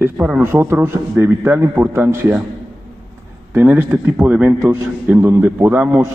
Es para nosotros de vital importancia tener este tipo de eventos en donde podamos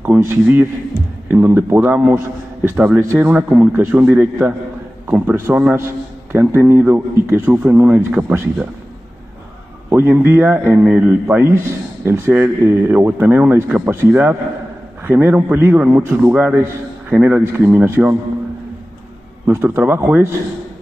coincidir, en donde podamos establecer una comunicación directa con personas que han tenido y que sufren una discapacidad. Hoy en día en el país el ser eh, o tener una discapacidad genera un peligro en muchos lugares, genera discriminación. Nuestro trabajo es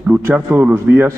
luchar todos los días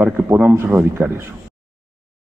para que podamos erradicar eso.